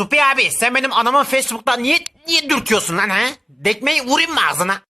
Supi abi sen benim anamın Facebook'ta niye niye dürtüyorsun lan ha? Dekmeyi vurayım mı ağzına?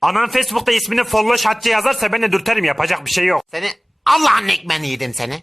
Anan Facebook'ta ismini folloş hatçı yazarsa ben de dürterim yapacak bir şey yok. Seni Allah'ın ekmeğini yedim seni.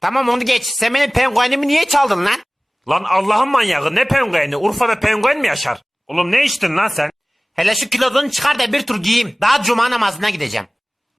Tamam onu geç. Sen benim penguenimi niye çaldın lan? Lan Allah'ın manyağı ne pengueni Urfa'da penguen mi yaşar? Oğlum ne içtin lan sen? Hele şu kilodunu çıkar da bir tur giyeyim. Daha cuma namazına gideceğim.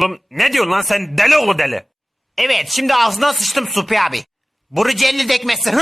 Oğlum ne diyorsun lan sen deli oğlu deli. Evet şimdi ağzına sıçtım Supi abi. Burucelli dekmesi.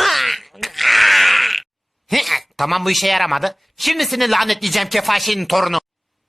Tamam bu işe yaramadı. Şimdi seni lanetleyeceğim kefaşenin torunu.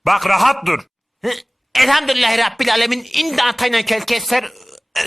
Bak rahat dur. Hı! Elhamdülillahi Rabbil Alemin. İnda atayna kel keser.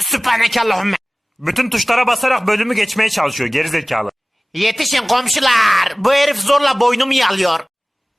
Sübhaneke Allahümme. Bütün tuşlara basarak bölümü geçmeye çalışıyor gerizekalı. Yetişin komşular. Bu herif zorla boynumu yalıyor.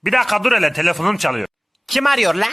Bir dakika dur hele telefonum çalıyor. Kim arıyor la?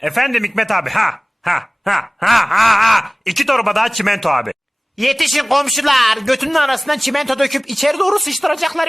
Efendim Hikmet abi ha ha ha ha ha ha. İki torba daha çimento abi. Yetişin komşular. Götünün arasından çimento döküp içeri doğru sıçtıracaklar